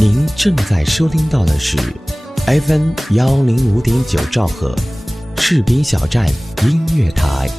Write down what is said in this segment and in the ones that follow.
您正在收听到的是 FM 幺零五点九兆赫，士兵小站音乐台。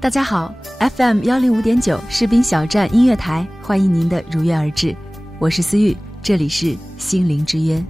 大家好，FM 幺零五点九士兵小站音乐台，欢迎您的如约而至，我是思玉，这里是心灵之约。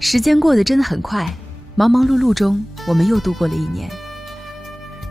时间过得真的很快，忙忙碌碌中，我们又度过了一年。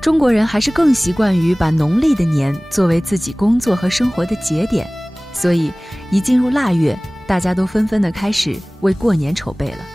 中国人还是更习惯于把农历的年作为自己工作和生活的节点，所以一进入腊月，大家都纷纷的开始为过年筹备了，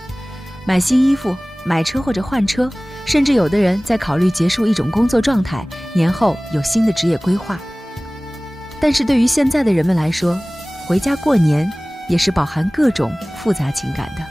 买新衣服，买车或者换车。甚至有的人在考虑结束一种工作状态，年后有新的职业规划。但是对于现在的人们来说，回家过年也是饱含各种复杂情感的。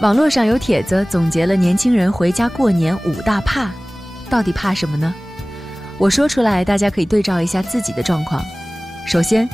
网络上有帖子总结了年轻人回家过年五大怕，到底怕什么呢？我说出来，大家可以对照一下自己的状况。首先，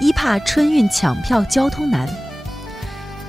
一怕春运抢票交通难。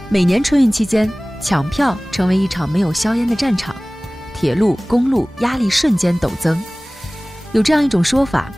每年春运期间，抢票成为一场没有硝烟的战场，铁路、公路压力瞬间陡增。有这样一种说法：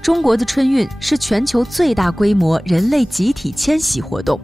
中国的春运是全球最大规模人类集体迁徙活动。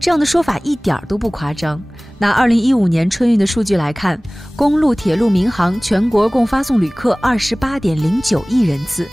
这样的说法一点儿都不夸张。拿二零一五年春运的数据来看，公路、铁路、民航全国共发送旅客二十八点零九亿人次，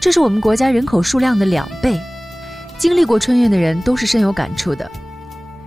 这是我们国家人口数量的两倍。经历过春运的人都是深有感触的。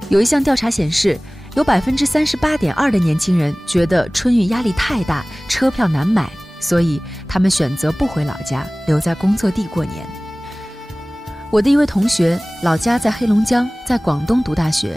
有一项调查显示，有百分之三十八点二的年轻人觉得春运压力太大，车票难买，所以他们选择不回老家，留在工作地过年。我的一位同学，老家在黑龙江，在广东读大学，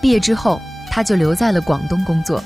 毕业之后。他就留在了广东工作。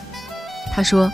他说：“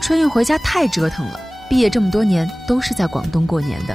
春运回家太折腾了，毕业这么多年都是在广东过年的。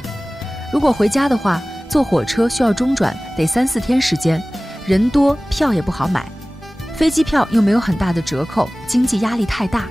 如果回家的话，坐火车需要中转，得三四天时间，人多票也不好买，飞机票又没有很大的折扣，经济压力太大。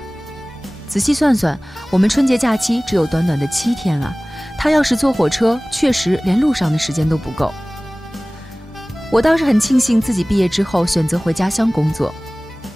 仔细算算，我们春节假期只有短短的七天啊！他要是坐火车，确实连路上的时间都不够。我倒是很庆幸自己毕业之后选择回家乡工作。”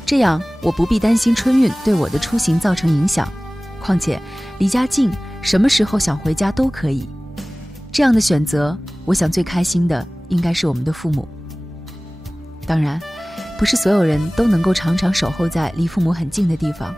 这样我不必担心春运对我的出行造成影响，况且离家近，什么时候想回家都可以。这样的选择，我想最开心的应该是我们的父母。当然，不是所有人都能够常常守候在离父母很近的地方，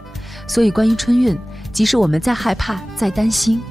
所以关于春运，即使我们再害怕、再担心，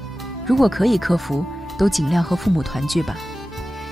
如果可以克服，都尽量和父母团聚吧。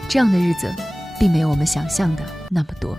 这样的日子，并没有我们想象的那么多。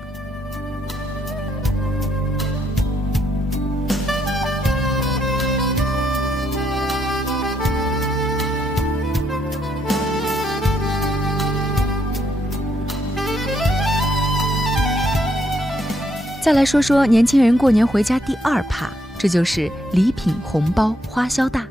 再来说说年轻人过年回家第二怕，这就是礼品、红包、花销大，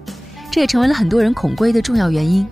这也成为了很多人恐归的重要原因。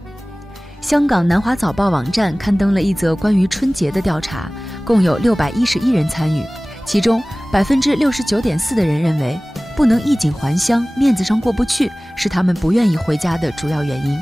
香港南华早报网站刊登了一则关于春节的调查，共有六百一十一人参与，其中百分之六十九点四的人认为不能衣锦还乡，面子上过不去，是他们不愿意回家的主要原因。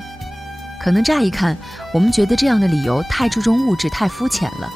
可能乍一看，我们觉得这样的理由太注重物质、太肤浅了，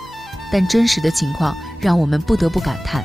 但真实的情况让我们不得不感叹。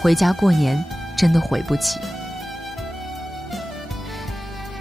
回家过年真的回不起。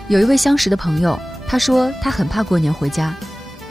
有一位相识的朋友，他说他很怕过年回家。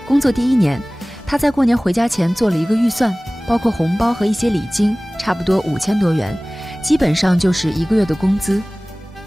工作第一年，他在过年回家前做了一个预算，包括红包和一些礼金，差不多五千多元，基本上就是一个月的工资。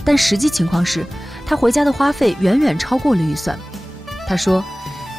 但实际情况是，他回家的花费远远超过了预算。他说，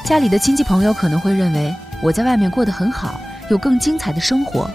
家里的亲戚朋友可能会认为我在外面过得很好，有更精彩的生活。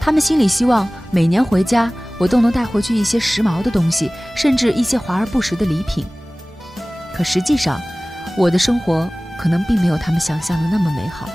他们心里希望每年回家，我都能带回去一些时髦的东西，甚至一些华而不实的礼品。可实际上，我的生活可能并没有他们想象的那么美好。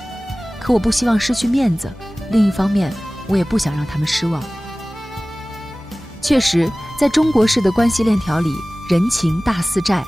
可我不希望失去面子，另一方面，我也不想让他们失望。确实，在中国式的关系链条里，人情大似债，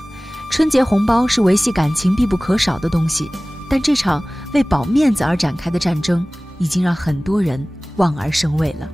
春节红包是维系感情必不可少的东西，但这场为保面子而展开的战争，已经让很多人望而生畏了。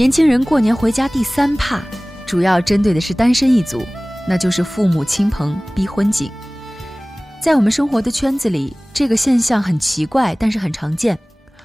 年轻人过年回家第三怕，主要针对的是单身一族，那就是父母亲朋逼婚紧。在我们生活的圈子里，这个现象很奇怪，但是很常见。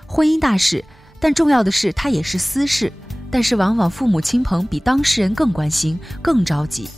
婚姻大事，但重要的是它也是私事，但是往往父母亲朋比当事人更关心、更着急。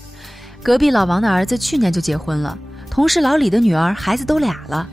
隔壁老王的儿子去年就结婚了，同事老李的女儿孩子都俩了。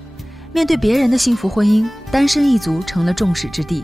面对别人的幸福婚姻，单身一族成了众矢之的，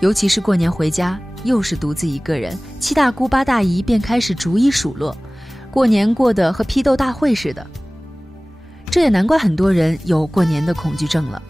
尤其是过年回家。又是独自一个人，七大姑八大姨便开始逐一数落，过年过得和批斗大会似的。这也难怪很多人有过年的恐惧症了。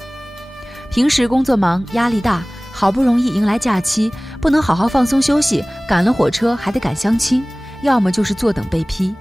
平时工作忙，压力大，好不容易迎来假期，不能好好放松休息，赶了火车还得赶相亲，要么就是坐等被批。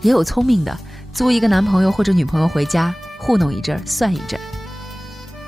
也有聪明的，租一个男朋友或者女朋友回家糊弄一阵儿算一阵儿。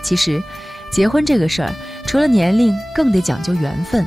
其实，结婚这个事儿，除了年龄，更得讲究缘分。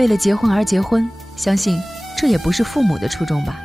为了结婚而结婚，相信这也不是父母的初衷吧。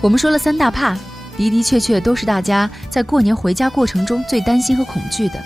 我们说了三大怕，的的确确都是大家在过年回家过程中最担心和恐惧的。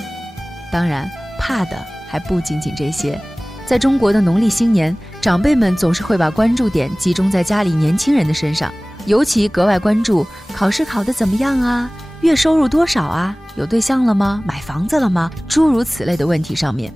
当然，怕的。还不仅仅这些，在中国的农历新年，长辈们总是会把关注点集中在家里年轻人的身上，尤其格外关注考试考得怎么样啊，月收入多少啊，有对象了吗，买房子了吗，诸如此类的问题上面。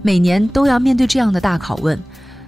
每年都要面对这样的大拷问，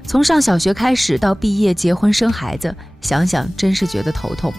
从上小学开始到毕业、结婚、生孩子，想想真是觉得头痛。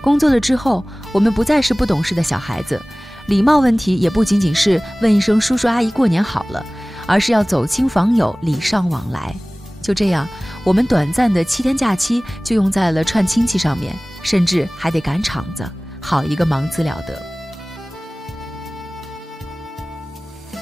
工作了之后，我们不再是不懂事的小孩子。礼貌问题也不仅仅是问一声“叔叔阿姨过年好了”，而是要走亲访友，礼尚往来。就这样，我们短暂的七天假期就用在了串亲戚上面，甚至还得赶场子，好一个忙字了得。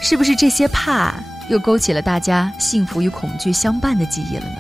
是不是这些怕又勾起了大家幸福与恐惧相伴的记忆了呢？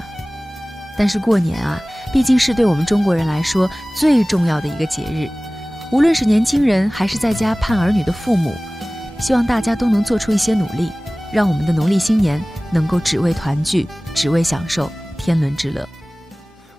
但是过年啊，毕竟是对我们中国人来说最重要的一个节日。无论是年轻人还是在家盼儿女的父母，希望大家都能做出一些努力，让我们的农历新年能够只为团聚，只为享受天伦之乐。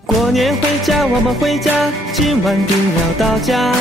过年回家，我们回家，今晚定要到家。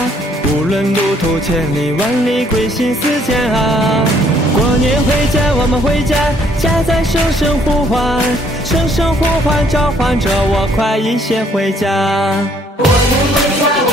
无论路途千里万里，归心似箭啊。过年回家，我们回家，家在声声呼唤，声声呼唤召唤着我，快一些回家。过年回家，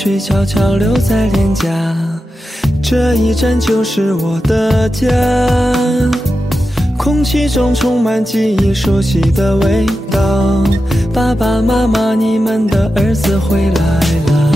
水悄悄流在脸颊，这一站就是我的家。空气中充满记忆，熟悉的味道。爸爸妈妈，你们的儿子回来了。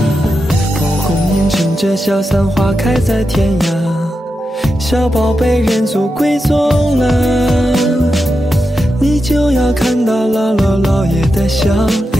蒲公英乘着小伞，花开在天涯。小宝贝认祖归宗了，你就要看到姥姥姥爷的笑脸。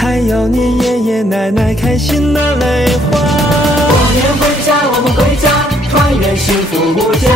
还有你爷爷奶奶开心的泪花。过年回家，我们回家，团圆幸福无价。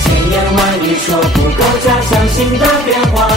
千言万语说不够家乡新的变化。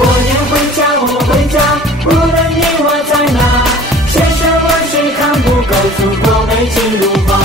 过年回家，我们回家，无论你我在哪，千山万水看不够祖国美景如画。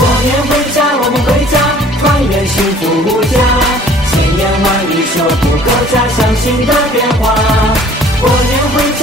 过年回家，我们回家，团圆幸福无价。千言万语说不够家乡新的变化。过年回家，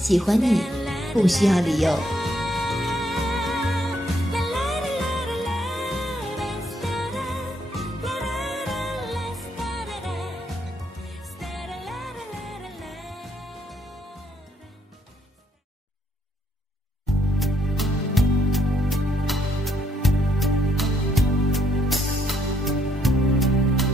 喜欢你不需要理由。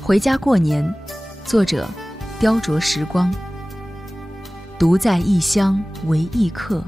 回家过年，作者：雕琢时光。独在异乡为异客，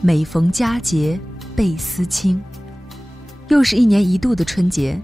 每逢佳节倍思亲。又是一年一度的春节，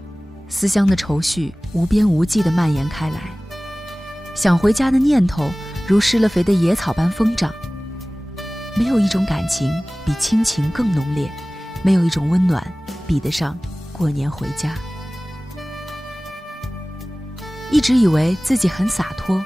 思乡的愁绪无边无际地蔓延开来，想回家的念头如施了肥的野草般疯长。没有一种感情比亲情更浓烈，没有一种温暖比得上过年回家。一直以为自己很洒脱，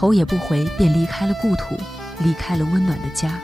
头也不回便离开了故土，离开了温暖的家。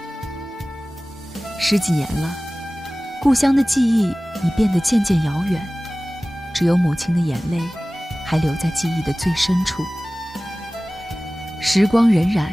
十几年了，故乡的记忆已变得渐渐遥远，只有母亲的眼泪还留在记忆的最深处。时光荏苒，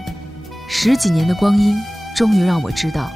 十几年的光阴，终于让我知道，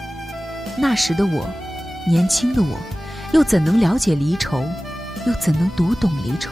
那时的我，年轻的我，又怎能了解离愁，又怎能读懂离愁？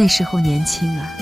那时候年轻啊，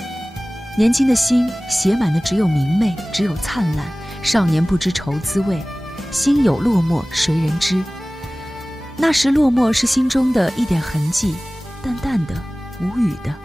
年轻的心写满的只有明媚，只有灿烂。少年不知愁滋味，心有落寞谁人知？那时落寞是心中的一点痕迹，淡淡的，无语的，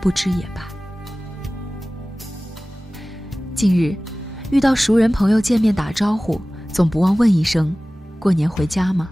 不知也罢。近日，遇到熟人朋友见面打招呼，总不忘问一声：“过年回家吗？”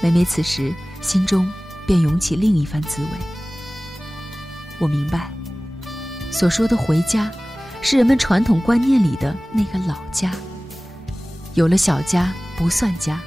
每每此时，心中便涌起另一番滋味。我明白，所说的回家，是人们传统观念里的那个老家。有了小家不算家，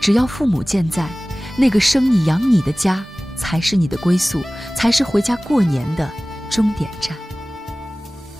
只要父母健在，那个生你养你的家才是你的归宿，才是回家过年的终点站。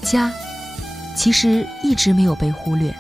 家，其实一直没有被忽略，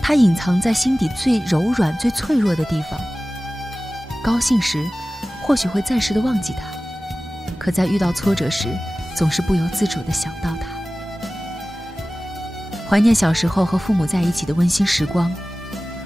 它隐藏在心底最柔软、最脆弱的地方。高兴时，或许会暂时的忘记它。可在遇到挫折时，总是不由自主地想到他，怀念小时候和父母在一起的温馨时光，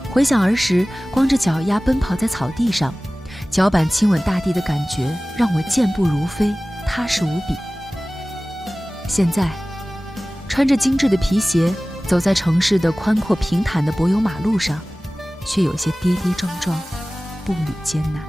回想儿时光着脚丫奔跑在草地上，脚板亲吻大地的感觉，让我健步如飞，踏实无比。现在，穿着精致的皮鞋，走在城市的宽阔平坦的柏油马路上，却有些跌跌撞撞，步履艰难。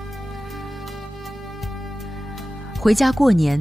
回家过年，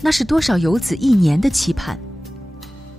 那是多少游子一年的期盼。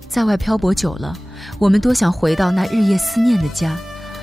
在外漂泊久了，我们多想回到那日夜思念的家，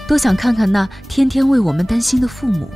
多想看看那天天为我们担心的父母。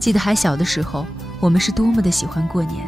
记得还小的时候，我们是多么的喜欢过年，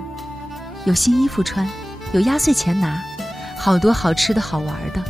有新衣服穿，有压岁钱拿，好多好吃的好玩的。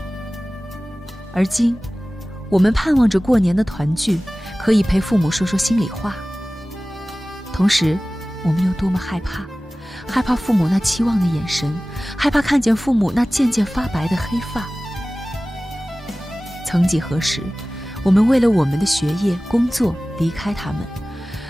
而今，我们盼望着过年的团聚，可以陪父母说说心里话，同时。我们有多么害怕，害怕父母那期望的眼神，害怕看见父母那渐渐发白的黑发。曾几何时，我们为了我们的学业、工作离开他们，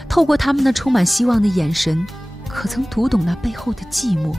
透过他们那充满希望的眼神，可曾读懂那背后的寂寞？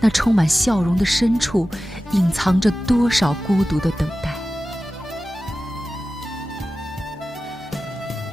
那充满笑容的深处，隐藏着多少孤独的等待？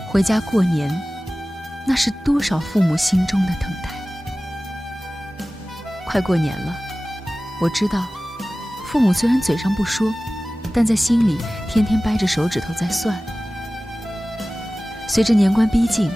回家过年。那是多少父母心中的等待。快过年了，我知道，父母虽然嘴上不说，但在心里天天掰着手指头在算。随着年关逼近，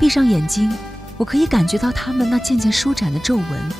闭上眼睛，我可以感觉到他们那渐渐舒展的皱纹。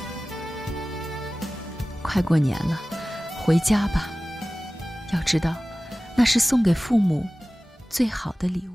快过年了，回家吧，要知道，那是送给父母最好的礼物。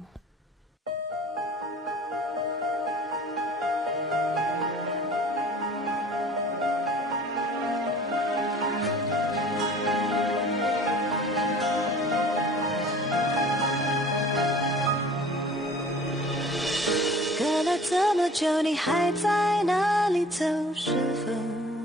了这么久，你还在哪里走？是否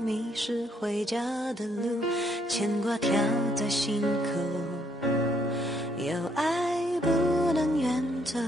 迷失回家的路？牵挂跳在心口，有爱不能远走。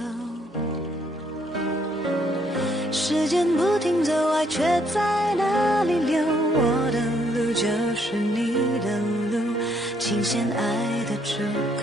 时间不停走，爱却在哪里流？我的路就是你的路，琴弦爱的出口，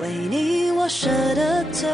为你我舍得走。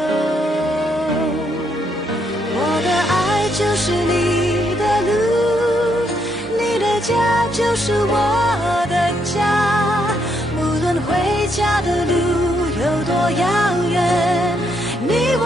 就是我的家，无论回家的路有多遥远，你我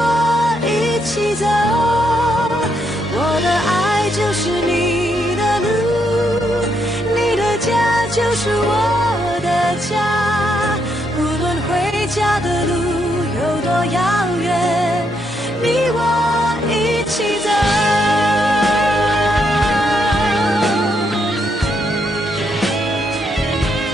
一起走。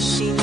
心口，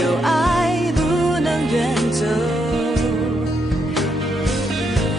有爱不能远走。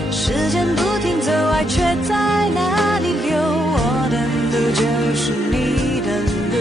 时间不停走，爱却在哪里流？我的路就是你的路，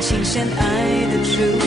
琴弦爱的出口，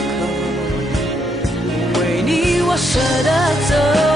为你我舍得走。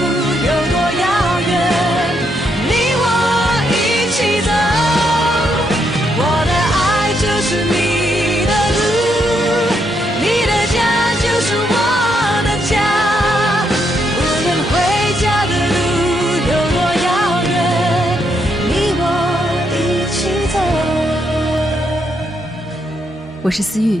我是思玉，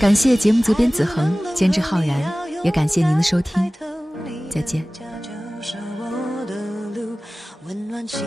感谢节目责编子恒，监制浩然，也感谢您的收听，再见。温暖心。